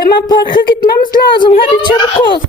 Hemen parka gitmemiz lazım. Hadi çabuk ol.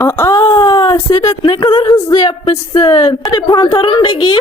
Aa Sedat ne kadar hızlı yapmışsın. Hadi pantolonu da giy.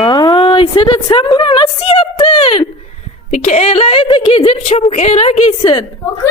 Ay Sedat sen bunu nasıl yaptın? Peki Ela'ya da giydir çabuk Ela giysin. Fokus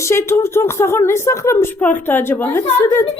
şey Tonk Tonk Sahur ne saklamış parkta acaba? Hadi Sedat.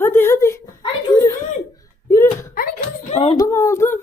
Hadi hadi. Hani gözlüğün. Yürü. Hani gözlüğün. Aldım aldım.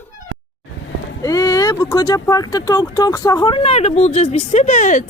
Ee bu koca parkta Tonk Tonk Sahur nerede bulacağız biz Sedat?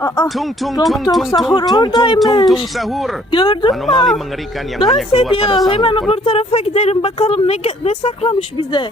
Aa, Tung tung tung tung Sahur tung tung oradaymış. sahur. Gördün Anomali mü? mengerikan yang Dans ediyor. Hemen öbür tarafa gidelim bakalım ne, ne saklamış bize.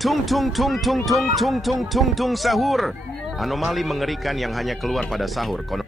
Tung tung tung tung tung tung tung tung tung sahur. Anomali mengerikan yang hanya keluar pada sahur. Kon-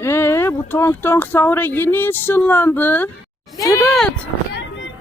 Ee bu Tonk Tonk Sahur'a yeni ışınlandı. Sedat.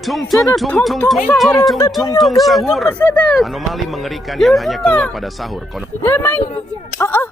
Tung tung Sedat, tung tung tung tung tung tung tung tung tung sahur. Anomali mengerikan yang hanya keluar pada sahur. Kon- Hemen. Aa.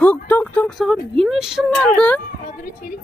Tonk Tonk Tonk Sahur yeni ışınlandı.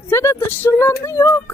Sedat ışınlandı yok.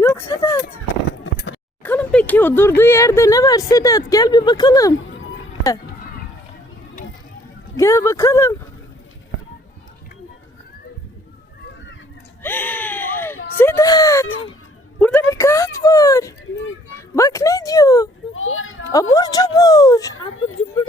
Yok Sedat. Peki durduğu yerde ne var Sedat? Gel bir bakalım. Gel bakalım. Sedat! Burada bir kağıt var. Bak ne diyor? Abur cubur. Abur cubur